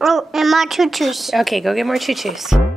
Oh, and my choo-choos. Okay, go get more choo-choos.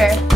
Sure.